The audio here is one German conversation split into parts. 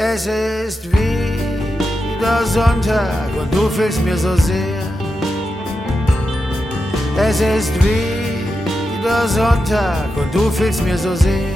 Es ist wieder Sonntag und du fehlst mir so sehr. Es ist wieder Sonntag und du fehlst mir so sehr.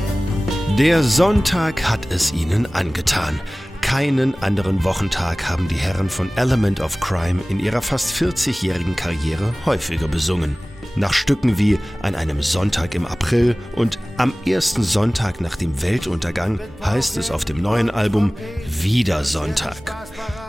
Der Sonntag hat es ihnen angetan. Keinen anderen Wochentag haben die Herren von Element of Crime in ihrer fast 40-jährigen Karriere häufiger besungen. Nach Stücken wie An einem Sonntag im April und Am ersten Sonntag nach dem Weltuntergang heißt es auf dem neuen Album Wieder Sonntag.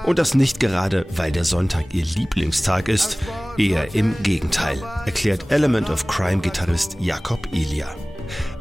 Und das nicht gerade, weil der Sonntag ihr Lieblingstag ist, eher im Gegenteil, erklärt Element of Crime-Gitarrist Jakob Ilia.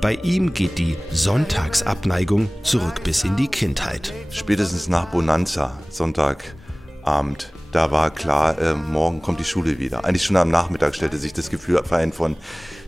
Bei ihm geht die Sonntagsabneigung zurück bis in die Kindheit. Spätestens nach Bonanza, Sonntagabend, da war klar, äh, morgen kommt die Schule wieder. Eigentlich schon am Nachmittag stellte sich das Gefühl ein von,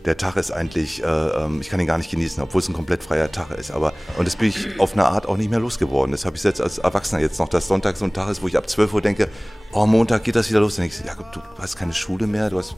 der Tag ist eigentlich, äh, ähm, ich kann ihn gar nicht genießen, obwohl es ein komplett freier Tag ist. Aber, und das bin ich auf eine Art auch nicht mehr losgeworden. Das habe ich jetzt als Erwachsener jetzt noch, dass Sonntag so ein Tag ist, wo ich ab 12 Uhr denke, oh, Montag geht das wieder los. Dann denke ich, ja, du hast keine Schule mehr, du hast,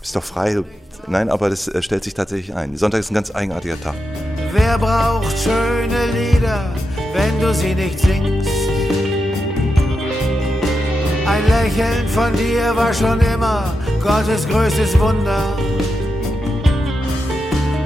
bist doch frei. Nein, aber das äh, stellt sich tatsächlich ein. Sonntag ist ein ganz eigenartiger Tag. Wer braucht schöne Lieder, wenn du sie nicht singst? Ein Lächeln von dir war schon immer Gottes größtes Wunder.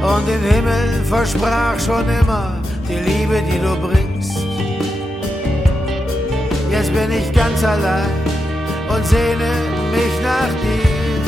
Und den Himmel versprach schon immer die Liebe, die du bringst. Jetzt bin ich ganz allein und sehne mich nach dir.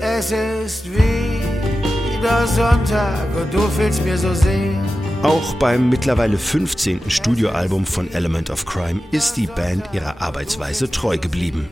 Es ist wieder Sonntag und du fehlst mir so sehr. Auch beim mittlerweile 15. Studioalbum von Element of Crime ist die Band ihrer Arbeitsweise treu geblieben.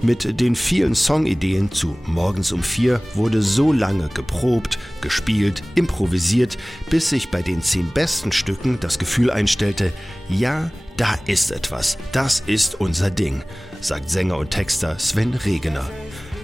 Mit den vielen Songideen zu Morgens um vier wurde so lange geprobt, gespielt, improvisiert, bis sich bei den zehn besten Stücken das Gefühl einstellte, ja, da ist etwas, das ist unser Ding, sagt Sänger und Texter Sven Regener.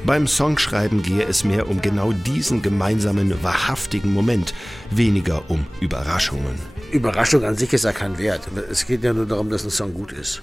Beim Songschreiben gehe es mehr um genau diesen gemeinsamen, wahrhaftigen Moment, weniger um Überraschungen. Überraschung an sich ist ja kein Wert. Es geht ja nur darum, dass ein Song gut ist.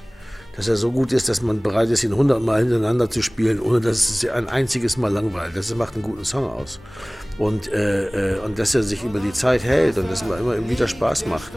Dass er so gut ist, dass man bereit ist, ihn hundertmal hintereinander zu spielen, ohne dass es ein einziges Mal langweilt. Das macht einen guten Song aus. Und, äh, äh und dass er sich über die Zeit hält und dass er immer wieder Spaß macht.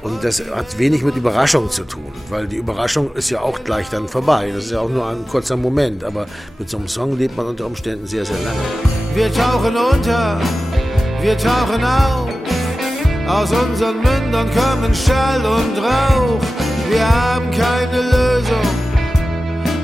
Und das hat wenig mit Überraschung zu tun, weil die Überraschung ist ja auch gleich dann vorbei. Das ist ja auch nur ein kurzer Moment, aber mit so einem Song lebt man unter Umständen sehr, sehr lange. Wir tauchen unter, wir tauchen auf. Aus unseren Mündern kommen Schall und Rauch. Wir haben keine Lösung,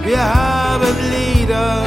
wir haben Lieder.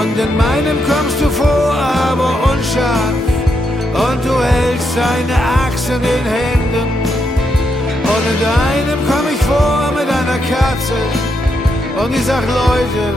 Und in meinem kommst du vor, aber unscharf und du deine Axt in den Händen. Und in deinem komm ich vor mit einer Katze und ich sag Leute,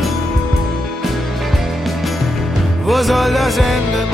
wo soll das enden?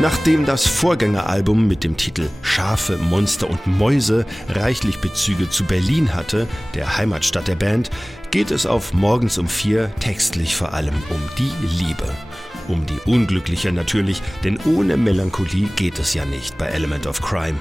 Nachdem das Vorgängeralbum mit dem Titel Schafe, Monster und Mäuse reichlich Bezüge zu Berlin hatte, der Heimatstadt der Band, geht es auf Morgens um vier textlich vor allem um die Liebe. Um die Unglückliche natürlich, denn ohne Melancholie geht es ja nicht bei Element of Crime.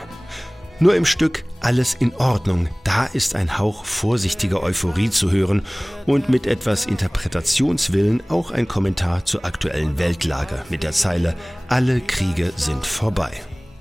Nur im Stück Alles in Ordnung, da ist ein Hauch vorsichtiger Euphorie zu hören und mit etwas Interpretationswillen auch ein Kommentar zur aktuellen Weltlage mit der Zeile Alle Kriege sind vorbei.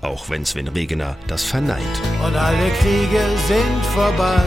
Auch wenn Sven Regener das verneint. Und alle Kriege sind vorbei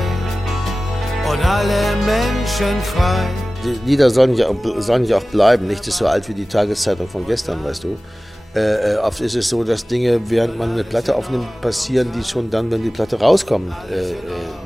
und alle Menschen frei die Lieder sollen ja, sollen ja auch bleiben. Nicht so alt wie die Tageszeitung von gestern, weißt du. Äh, äh, oft ist es so, dass Dinge, während man eine Platte aufnimmt, passieren, die schon dann, wenn die Platte rauskommt, äh, äh,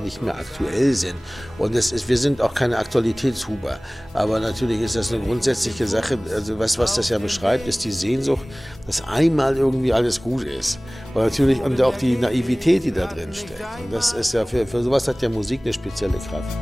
nicht mehr aktuell sind. Und es ist, wir sind auch keine Aktualitätshuber. Aber natürlich ist das eine grundsätzliche Sache. Also was, was das ja beschreibt, ist die Sehnsucht, dass einmal irgendwie alles gut ist. Und natürlich und auch die Naivität, die da drin steckt. Und das ist ja für, für sowas hat ja Musik eine spezielle Kraft.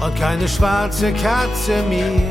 Und keine schwarze Katze mir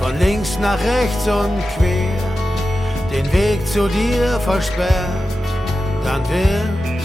von links nach rechts und quer den Weg zu dir versperrt, dann wird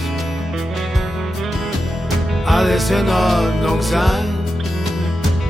alles in Ordnung sein,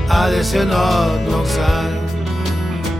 alles in Ordnung sein.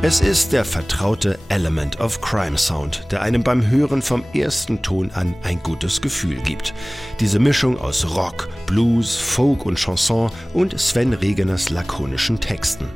Es ist der vertraute Element of Crime Sound, der einem beim Hören vom ersten Ton an ein gutes Gefühl gibt. Diese Mischung aus Rock, Blues, Folk und Chanson und Sven Regeners lakonischen Texten.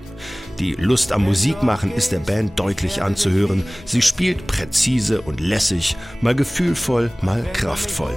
Die Lust am Musikmachen ist der Band deutlich anzuhören. Sie spielt präzise und lässig, mal gefühlvoll, mal kraftvoll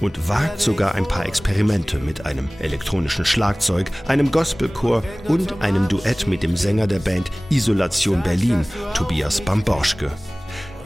und wagt sogar ein paar Experimente mit einem elektronischen Schlagzeug, einem Gospelchor und einem Duett mit dem Sänger der Band Isolation Berlin, Tobias Bamborschke.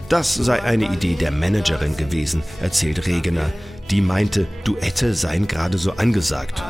Das sei eine Idee der Managerin gewesen, erzählt Regener. Die meinte, Duette seien gerade so angesagt.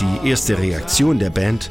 Die erste Reaktion der Band,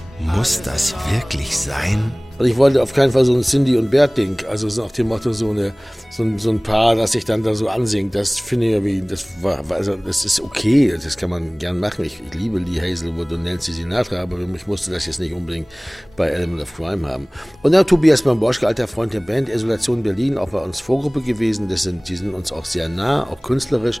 muss das wirklich sein? Und ich wollte auf keinen Fall so ein Cindy und Bert-Ding, also so nach dem Motto so, eine, so, ein, so ein Paar, das sich dann da so ansingt. Das finde ich irgendwie, das war, also das ist okay, das kann man gern machen. Ich, ich liebe Lee Hazelwood und Nancy Sinatra, aber ich musste das jetzt nicht unbedingt bei Element of Crime haben. Und dann Tobias Bamboschke, alter Freund der Band, Isolation Berlin, auch bei uns Vorgruppe gewesen. Das sind, die sind uns auch sehr nah, auch künstlerisch.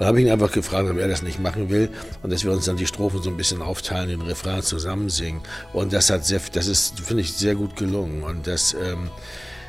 Und habe ich ihn einfach gefragt, ob er das nicht machen will und dass wir uns dann die Strophen so ein bisschen aufteilen, den Refrain zusammen singen. Und das hat sehr, das ist, finde ich, sehr gut gelungen. Und das ähm,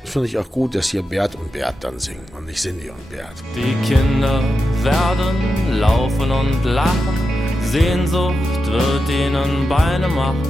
finde ich auch gut, dass hier Bert und Bert dann singen und nicht Cindy und Bert. Die Kinder werden laufen und lachen, Sehnsucht wird ihnen Beine machen.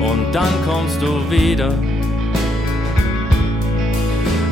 Und dann kommst du wieder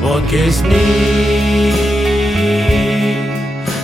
und gehst nie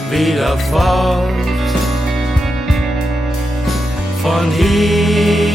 wieder fort von hier.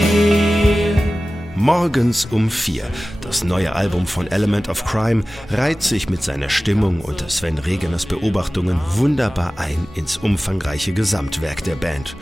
Morgens um vier. Das neue Album von Element of Crime reiht sich mit seiner Stimmung und Sven Regeners Beobachtungen wunderbar ein ins umfangreiche Gesamtwerk der Band.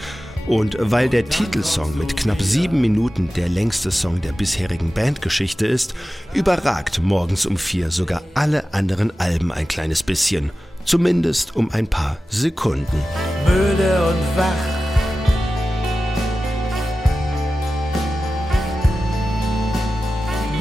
Und weil der Titelsong mit knapp sieben Minuten der längste Song der bisherigen Bandgeschichte ist, überragt morgens um vier sogar alle anderen Alben ein kleines bisschen. Zumindest um ein paar Sekunden. Müde und wach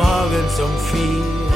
morgens um vier.